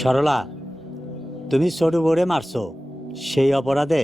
সরলা তুমি ছোট বউরে মারছো। সেই অপরাধে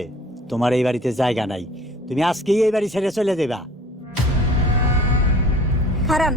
তোমার এই বাড়িতে জায়গা নাই। তুমি আজকেই এই বাড়ি ছেড়ে চলে দেবা হারান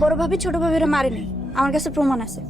বড় ভাবি ছোট ভাবিরা মারেনি। আমার কাছে প্রমাণ আছে।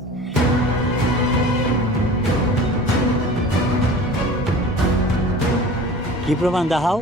কি প্রমাণ দেখাও?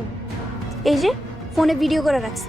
এই যে ফোনে ভিডিও করে রাখছে।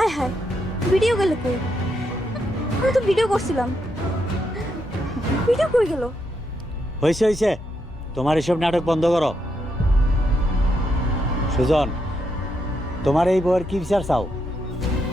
আয় হায় ভিডিও গেল কই? আমি তো ভিডিও করছিলাম। ভিডিও কই গেল? হয়েছে হয়েছে তোমার এসব নাটক বন্ধ করো। সুজন তোমার এই বউয়ের কি বিচার চাও?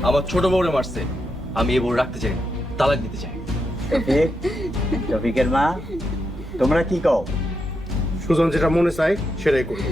আমার ছোট বউরে মারছে। আমি এই বউ রাখতে চাই না, তালাক দিতে চাই। রফিকের মা তোমরা কি কও? সুজন যেটা মনে চায় সেটাই করি।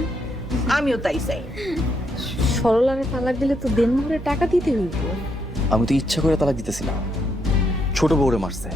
আমিও তাই চাই। সরলারে তালাক দিলে তো দেনমোহরে টাকা দিতে হইব। আমি তো ইচ্ছা করে তালাক দিতেছি না ছোট বউরে মারছে।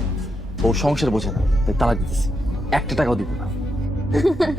ও সংসার বোঝে না তাই তালাক দিতেছি। একটা টাকাও দিব না।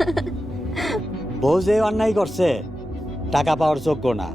বউ যে অন্যায় করছে টাকা পাওয়ার যোগ্য না।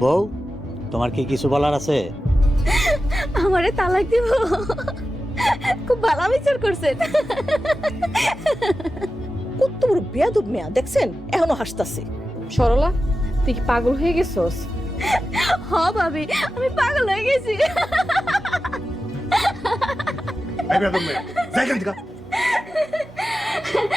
বউ তোমার কি কিছু বলার আছে? আমারে তালাক দিব? খুব ভালো বিচার করছেন। কত বড় বেয়াদব মেয়া দেখছেন? এখনও হাসতাছে। সরলা তুই কি পাগল হয়ে গেছস? হ ভাবি। আমি পাগল হয়ে গেছি।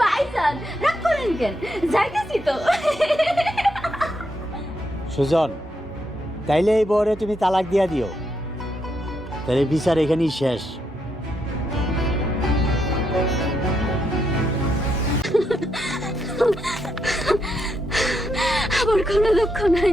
ভাইজান রাগ করেন কেন? যাইতেছি তো। সুজন তাইলে এই বউরে তুমি তালাক দিয়া দিও। তাহলে বিচার এখানেই শেষ। আমার কোনো দুঃখ নাই।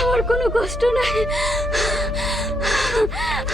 আমার কোনো কষ্ট নাই।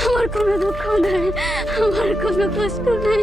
আমার কোনো দুঃখ নাই। আমার কোনো কষ্ট নাই।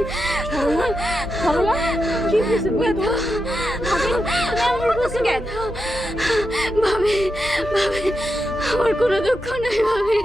ভাবি ভাবি আমার কোনো দুঃখ নাই ভাবি।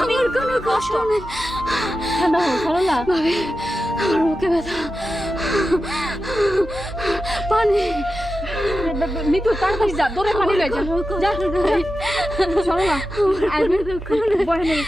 আমার কোনো কষ্ট নেই। ভাবি আমার মুখে ব্যথা। পানি মিতু তাড়াতাড়ি যা দৌড়ে পানি লয়ে যা। যা। সরলা আসবে বহে নেই।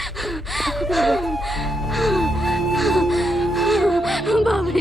ভাবি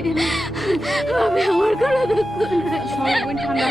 ভাবি আমার কোনো দুঃখ নাই। সরলা ঠান্ডা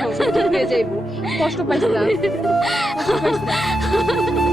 হয়ে যাইব। কষ্ট পাইছ না। কষ্ট পাইছ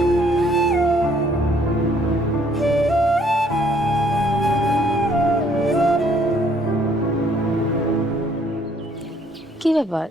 ব্যাপার?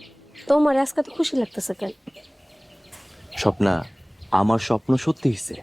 তোমার আজকে তো খুশি লাগতেছে কেন? স্বপ্না আমার স্বপ্ন সত্যি হয়েছে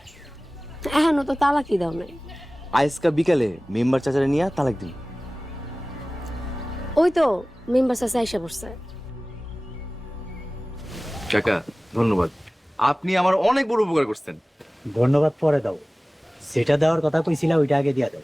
এখনও তো তালাকি দাও নাই। আজকা বিকালে মেম্বার চাচারে নিয়ে তালাক দিন ওই তো মেম্বার চাষে আইসা পড়ছে। কাকা ধন্যবাদ। আপনি আমার অনেক বড় উপকার করছেন। ধন্যবাদ পরে দাও। যেটা দেওয়ার কথা কইছিলা ওইটা আগে দিয়া দাও।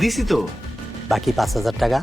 দিছি তো। বাকি পাঁচ হাজার টাকা?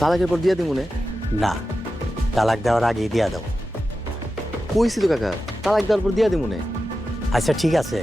তালাকের পর দিয়ে দিমুনে না তালাক দেওয়ার আগেই দিয়া দাও। কইছি তো কাকা? তালাক দেওয়ার পর দিয়ে দিমুনে আচ্ছা ঠিক আছে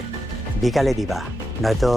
বিকালে দিবা নয়তো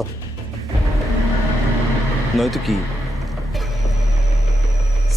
নয়তো কি?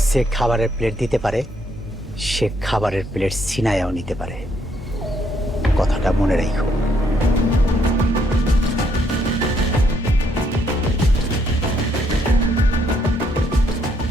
সে খাবারের প্লেট দিতে পারে সে খাবারের প্লেট ছিনায়াও নিতে পারে। কথাটা মনে রাখো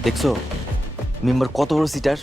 দেখছ? মেম্বার কত বড় সিটার?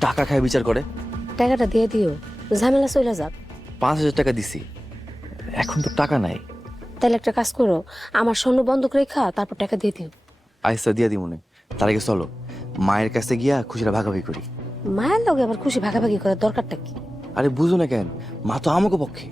টাকা খায় বিচার করে। টাকাটা দিয়ে দিও। ঝামেলা চলে যাক। পাঁচ হাজার টাকা দিছি। এখন তো টাকা নাই। তাহলে একটা কাজ করো আমার স্বর্ণ বন্ধক রেখা তারপর টাকা দিয়ে দিও। আইসা দিয়ে দিমুনে তার আগে চলো মায়ের কাছে গিয়া খুশিরা ভাগাভাগি করি। মায়ের লগে আবার খুশি ভাগাভাগি করার দরকারটা কি? আরে বুঝো না কেন মা তো আমাকে পক্ষে।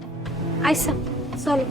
আইসা চলো।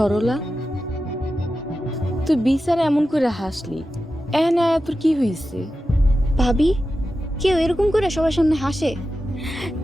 সরলা? তুই বিচারে এমন করে হাসলি। এনে আয়া তোর কি হয়েছে? ভাবি কেউ এরকম করে সবার সামনে হাসে?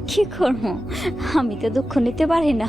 কি করব? আমি তো দুঃখ নিতে পারি না।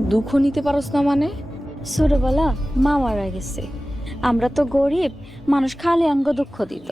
দুঃখ নিতে পারস না মানে? ছোটবেলা মা মারা গেছে। আমরা তো গরিব মানুষ খালি অঙ্গ দুঃখ দিত।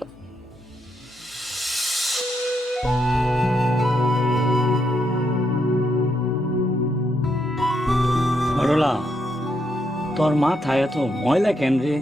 তোর মাথায় এত ময়লা কেন রে?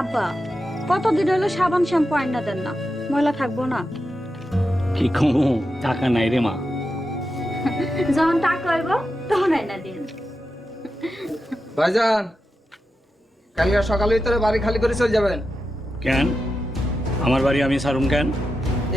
আব্বা কতদিন হলো সাবান শ্যাম্পু আইনা দেন না? ময়লা থাকব না। কি কোনো টাকা নাই রে মা। যখন টাকা হইব তখন আইনা দিন। ভাইজান কালকে সকালের ভিতরে বাড়ি খালি করে চলে যাবেন। কেন? আমার বাড়ি আমি সারুম কেন?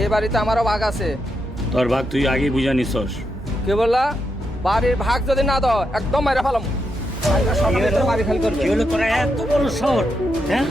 এই বাড়িতে আমারও ভাগ আছে। তোর ভাগ তুই আগে বুঝা নিছস। কে বললা? বাড়ির ভাগ যদি না দাও একদম মাইরা ফেলাম। এত বড় হ্যাঁ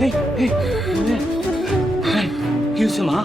এই, এই, এই, কি হয়েছে মা?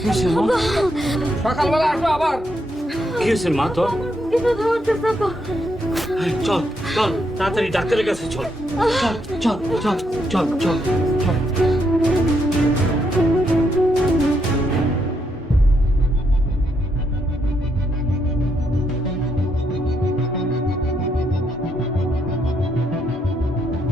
কি হয়েছে মা? সকালবেলা আসব আবার। কি হয়েছে মা তোর? চল চল তাড়াতাড়ি ডাক্তারের কাছে চল। চল চল চল চল চল চল।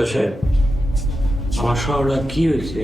ডাক্তার সাহেব আমার শহরটা কি হয়েছে?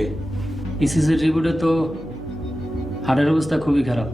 ইসিসি রিপোর্টে তো হাড়ের অবস্থা খুবই খারাপ।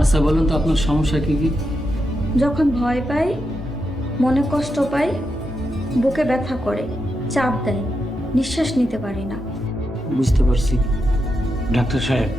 আচ্ছা বলুন তো আপনার সমস্যা কি কি? যখন ভয় পাই মনে কষ্ট পাই বুকে ব্যথা করে চাপ দেয় নিঃশ্বাস নিতে পারি না। বুঝতে পারছি। ডাক্তার সাহেব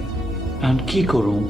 এখন কি করুন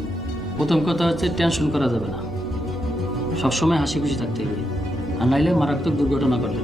প্রথম কথা হচ্ছে টেনশন করা যাবে না। সবসময় হাসি খুশি থাকতে হবে। আর নাইলে মারাত্মক দুর্ঘটনা পারে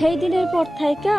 সেই দিনের পর থাইকা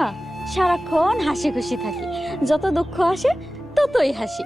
সারাক্ষণ হাসি খুশি থাকি। যত দুঃখ আসে ততই হাসি।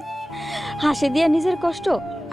হাসি দিয়ে নিজের কষ্ট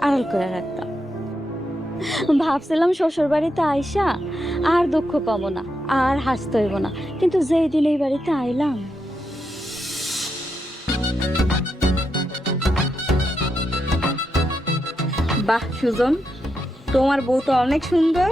আড়াল করে রাখতাম। ভাবছিলাম শ্বশুর বাড়িতে আইসা আর দুঃখ পাবো না আর হাসতে হইব না। কিন্তু যেই দিন এই বাড়িতে আইলাম বাহ সুজন তোমার বউ তো অনেক সুন্দর।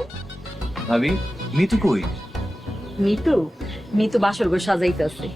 ভাবি মিতু কই? মিতু? মিতু বাসর ঘর সাজাইতেছে।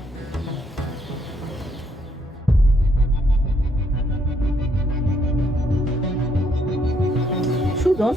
সুজন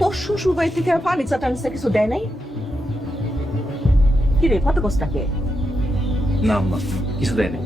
তোর শ্বশুর বাড়ি থেকে পানি চাটানিসে কিছু দেয় নাই? কি রে কত কষ্টাকে না আম্মা কিছু দেয় না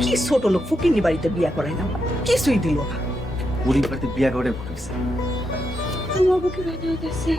কি ছোট লোক ফুকিনি বাড়িতে বিয়া করাই না? কিছুই দিল না। পুরী বাড়িতে বিয়া করে ঘটেছে আমার বুকে ব্যথা হইতেছে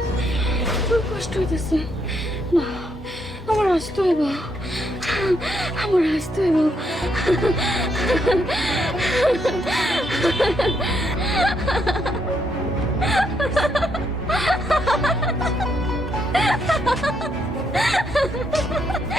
খুব কষ্ট হইতেছে। না আমার হাসতে হইব। আমার হাসতে হইব।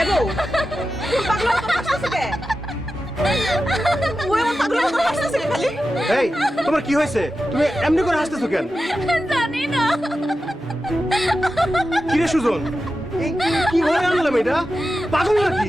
এবো পাগলা মতো হাসতেছে কে? ওই আমার পাগলা মতো হাসতেছে রে খালি? এই তোমার কি হয়েছে? তুমি এমনি করে হাসতেছো কেন? জানি না। কি রে সুজন কি হয়ে আনলাম এটা পাগল নাকি?